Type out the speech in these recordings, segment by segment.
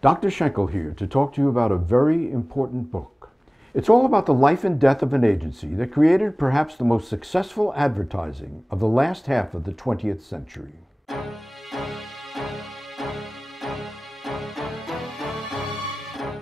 Dr. Schenkel here to talk to you about a very important book. It's all about the life and death of an agency that created perhaps the most successful advertising of the last half of the 20th century.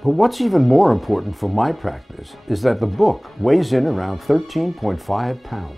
But what's even more important for my practice is that the book weighs in around 13.5 pounds.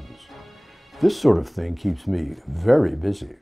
This sort of thing keeps me very busy.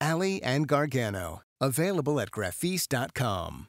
Ally and Gargano, available at graphis.com.